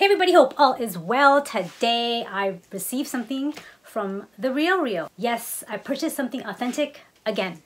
Hey everybody, hope all is well. Today I received something from The Real Real. Yes, I purchased something authentic again.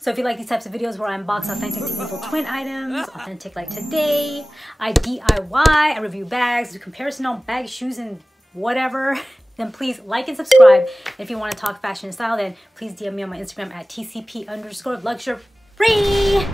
So if you like these types of videos where I unbox authentic evil twin items, authentic like today, I DIY, I review bags, do comparison on bags, shoes, and whatever, then please like and subscribe. If you want to talk fashion and style, then please DM me on my Instagram at TCP underscore luxury free.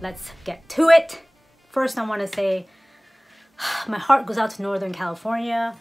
Let's get to it. First, I want to say my heart goes out to Northern California.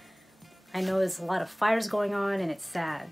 I know there's a lot of fires going on and it's sad.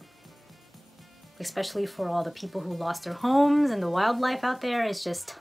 Especially for all the people who lost their homes and the wildlife out there. It's just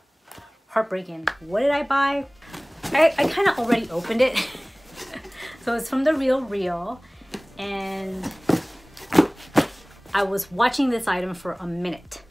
heartbreaking. What did I buy? I, I kind of already opened it. so it's from The Real Real. And I was watching this item for a minute.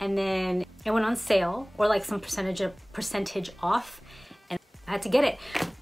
And then it went on sale or like some percentage of percentage off had to get it.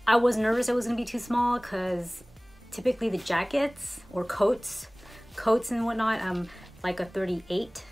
I was nervous it was gonna be too small because typically the jackets or coats, coats and whatnot, um, like a 38,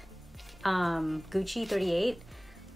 um, Gucci 38.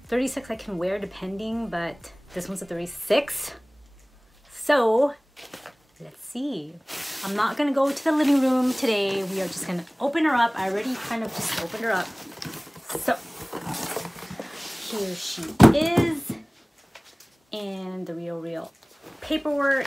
36 I can wear depending, but this one's a 36. So let's see. I'm not gonna go to the living room today. We are just gonna open her up. I already kind of just opened her up. So here she is. And the real, real paperwork.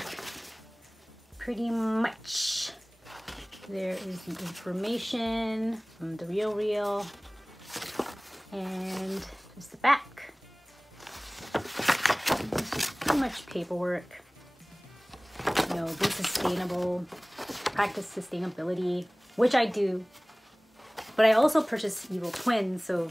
Pretty much there is the information from the real real and there's the back. Pretty much paperwork. You know be sustainable practice sustainability which I do. But I also purchased evil twins so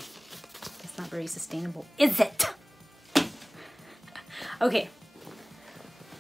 it's not very sustainable is it okay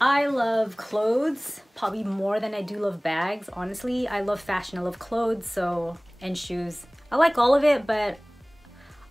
I love clothes probably more than I do love bags. Honestly, I love fashion. I love clothes, so and shoes. I like all of it, but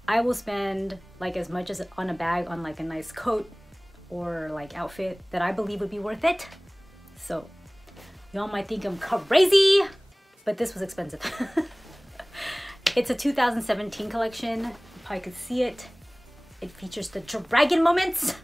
I will spend like as much as on a bag on like a nice coat or like outfit that I believe would be worth it. So y'all might think I'm crazy, but this was expensive. it's a 2017 collection. You probably could see it. It features the dragon moments.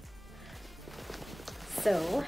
So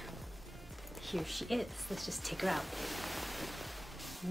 here she is. Let's just take her out.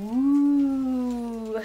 Ooh,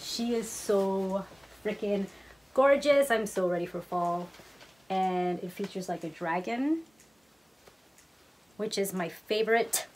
she is so freaking gorgeous. I'm so ready for fall. And it features like a dragon, which is my favorite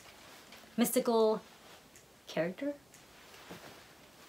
mystical character.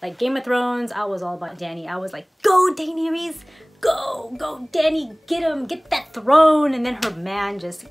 Like Game of Thrones, I was all about Danny. I was like, go Daenerys, go, go Danny, get him, get that throne. And then her man just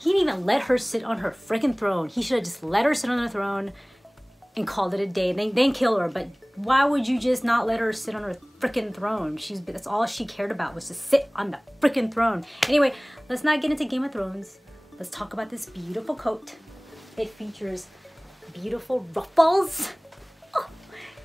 he didn't even let her sit on her freaking throne. He should have just let her sit on the throne and called it a day. Then, then kill her. But why would you just not let her sit on her freaking throne? She's that's all she cared about was to sit on the freaking throne. Anyway, let's not get into Game of Thrones. Let's talk about this beautiful coat. It features beautiful ruffles. Oh,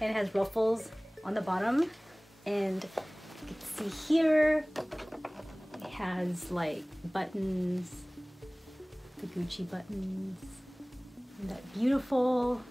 and it has ruffles on the bottom. And you can see here, it has like buttons the Gucci buttons, and that beautiful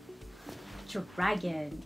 dragon.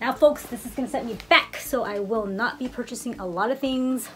Now folks, this is gonna set me back, so I will not be purchasing a lot of things.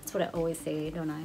That's what I always say, don't I?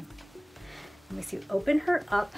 Let me see, open her up.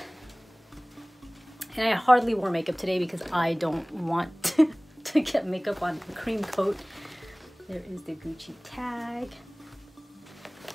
And I hardly wore makeup today because I don't want to, get makeup on a cream coat. There is the Gucci tag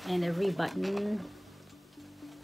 and every button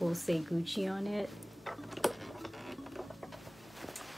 will say Gucci on it.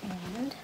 And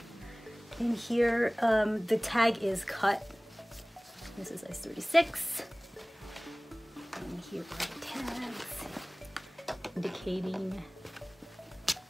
in here, um, the tag is cut. This is size 36. And here are the tags indicating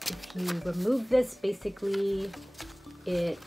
if you remove this, basically it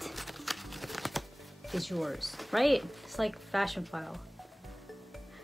is yours, right? It's like Fashionphile.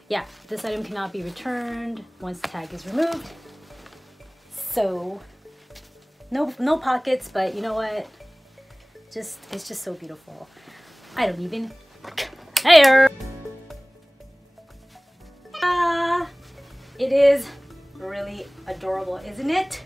Yeah, this item cannot be returned once the tag is removed. So, no, no pockets, but you know what? Just, it's just so beautiful. I don't even care. Ah, it is really adorable, isn't it?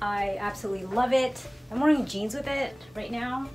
I absolutely love it. I'm wearing jeans with it right now,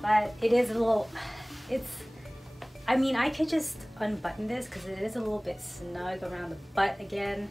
but it is a little, it's, I mean, I could just unbutton this because it is a little bit snug around the butt again.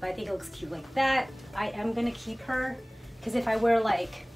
But I think it looks cute like that. I am gonna keep her because if I wear like,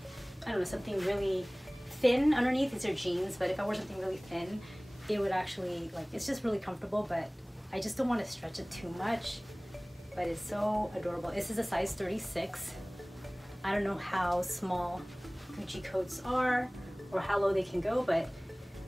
I don't know, something really thin underneath, these are jeans, but if I wear something really thin, it would actually, like, it's just really comfortable, but I just don't want to stretch it too much. But it's so adorable. This is a size 36. I don't know how small Gucci coats are or how low they can go, but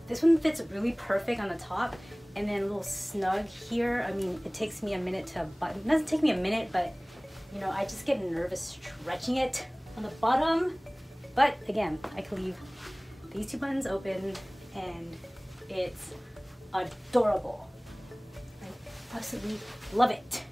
this one fits really perfect on the top and then a little snug here. I mean, it takes me a minute to button. It doesn't take me a minute, but you know, I just get nervous stretching it on the bottom. But again, I can leave these two buttons open and it's adorable. I absolutely love it.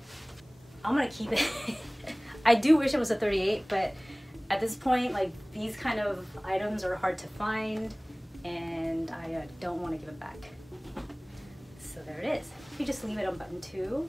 I'm gonna keep it. I do wish it was a 38, but at this point, like these kind of items are hard to find and I uh, don't want to give it back. There it is. You just leave it on button two,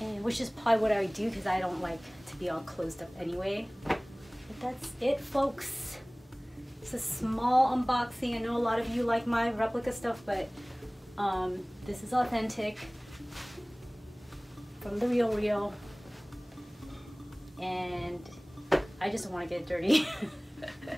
and which is probably what I would do because I don't like to be all closed up anyway. But that's it, folks. It's a small unboxing. I know a lot of you like my replica stuff, but um, this is authentic from the real real. And I just don't want to get dirty.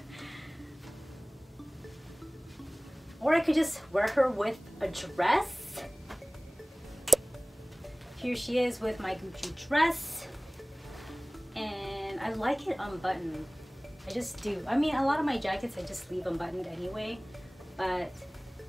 or I could just wear her with a dress. Here she is with my Gucci dress. And I like it unbuttoned. I just do. I mean, a lot of my jackets I just leave unbuttoned anyway. But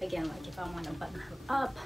again, like if I want to button her up,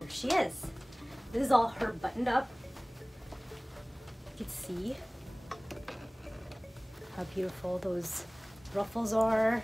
there she is. This is all her buttoned up. You can see how beautiful those ruffles are.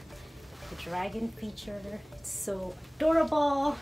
The dragon feature, it's so adorable.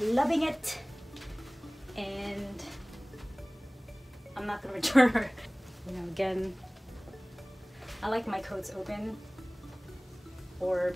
Loving it. And I'm not gonna return her. You know, again, I like my coats open or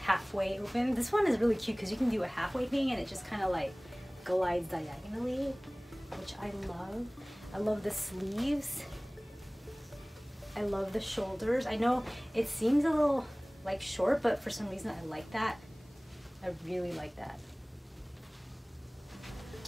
halfway open. This one is really cute because you can do a halfway thing and it just kind of like glides diagonally, which I love. I love the sleeves. I love the shoulders. I know it seems a little like short, but for some reason I like that. I really like that.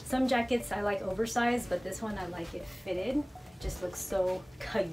Some jackets I like oversized, but this one I like it fitted. It just looks so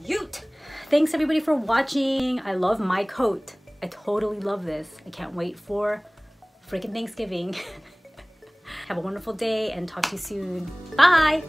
cute. Thanks everybody for watching. I love my coat. I totally love this. I can't wait for freaking Thanksgiving. Have a wonderful day and talk to you soon. Bye!